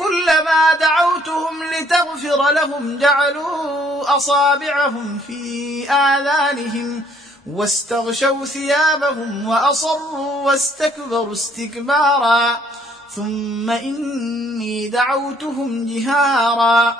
كلما دعوتهم لتغفر لهم جعلوا أصابعهم في آذانهم واستغشوا ثيابهم وأصروا واستكبروا استكبارا ثم إني دعوتهم جهارا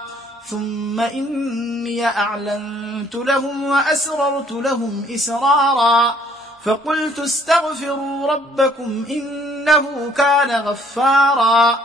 ثم إني أعلنت لهم وأسررت لهم إسرارا فقلت استغفروا ربكم إنه كان غفارا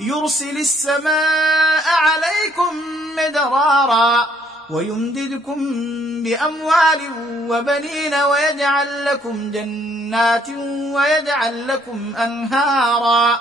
يرسل السماء عليكم مدرارا ويمددكم بأموال وبنين ويجعل لكم جنات ويجعل لكم أنهارا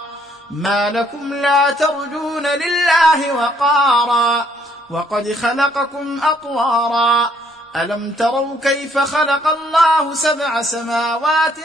ما لكم لا ترجون لله وقارا وقد خلقكم أطوارا ألم تروا كيف خلق الله سبع سماوات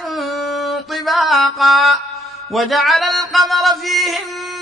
طباقا وجعل القمر فيهن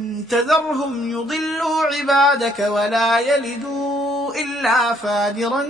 تذرهم يضلوا عبادك ولا يلدوا إلا فاجرا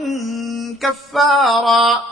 كفارا.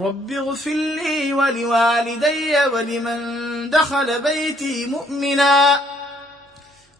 رب اغفر لي ولوالدي ولمن دخل بيتي مؤمنا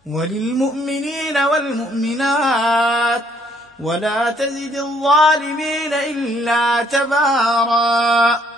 وللمؤمنين والمؤمنات. ولا تزد الظالمين إلا تبارا.